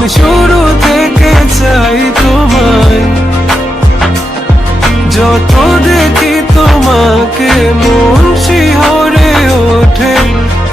আমি শুরু থেকে চাই তোমায়। যত দেখি তোমাকে, মন শিহরে ওঠে।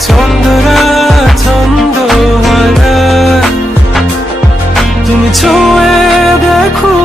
ছন্দরা ছন্দ তুমি ছোঁয়ে দেখো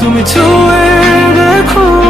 তুমি ছোঁয়ে দেখো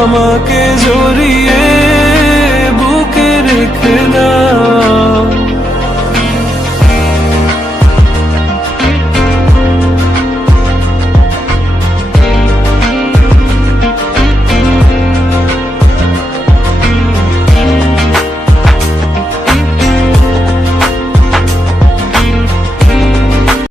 আমাকে জড়িয়ে বুকে রেখে না